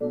Я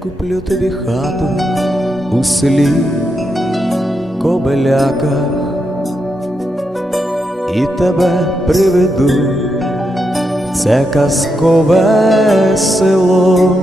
куплю тобі хату у селі Кобеляках і тебе приведу це казкове село.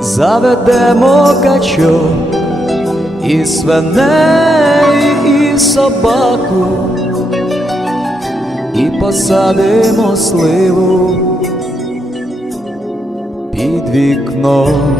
Заведемо качок і свиней, і собаку, і посадимо сливу під вікном.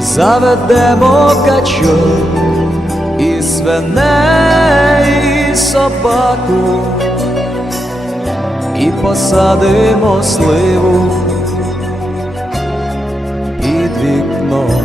Заведемо качок і свиней, і собаку, і посадимо сливу під вікном.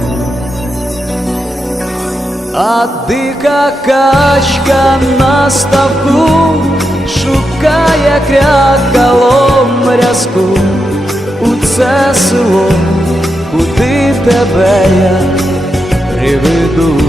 А дика качка на ставку шукає крякалом рязку у це село, куди тебе я приведу.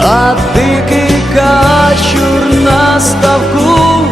А дикий качур на ставку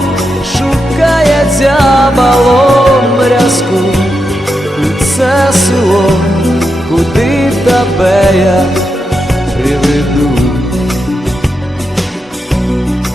шукає дзябалом рязку це село, куди тебе я приведу.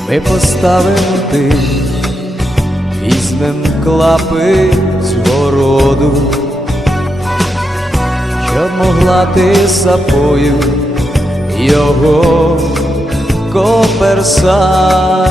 Ми поставимо ти, візьмем клапи з городу, щоб могла ти сапою його коперсать,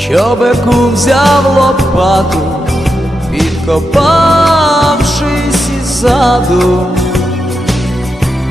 щоби кум взяв лопату, підкопавшись іззаду,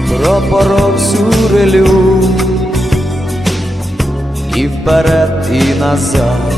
пропоров всю релю і вперед, і назад,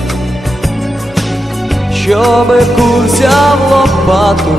щоби кум взяв лопату,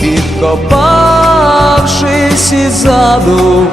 підкопавшись іззаду,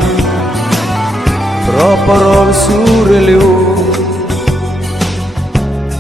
пропоров всю релю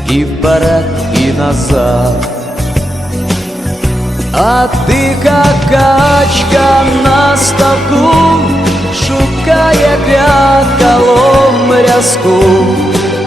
і вперед, і назад. А дика качка на ставку шукає крякалом рязку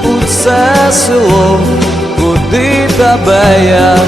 у це село, куди тебе я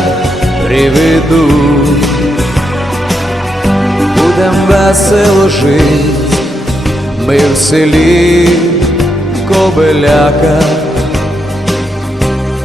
приведу. Будем весело жить, ми в селі Кобеляка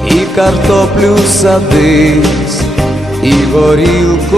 і картоплю садись, і горілку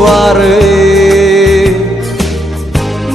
вари,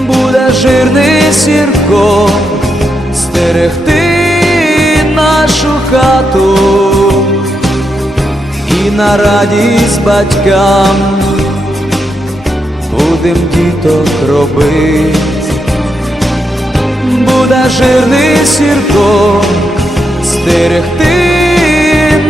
буде жирний сірко стерегти нашу хату. І на радість батькам будем діток робить, буде жирний сірко стерегти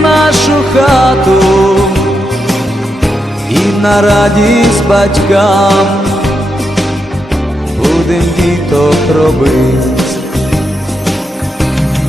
нашу хату. І на радість батькам будем діток робить,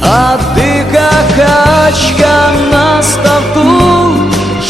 а дика качка на ставку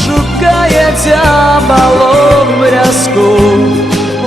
шукає дзябалом рязку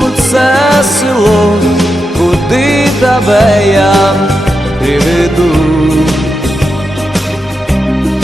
у це село, тебе я приведу.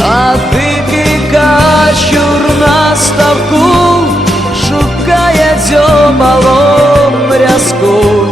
А дикий качур на ставку шукає дзьобалом рязку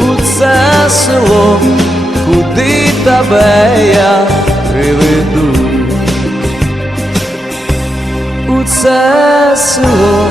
у це село, куди тебе я приведу. У це село,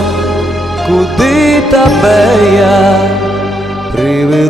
куди тебе я приведу.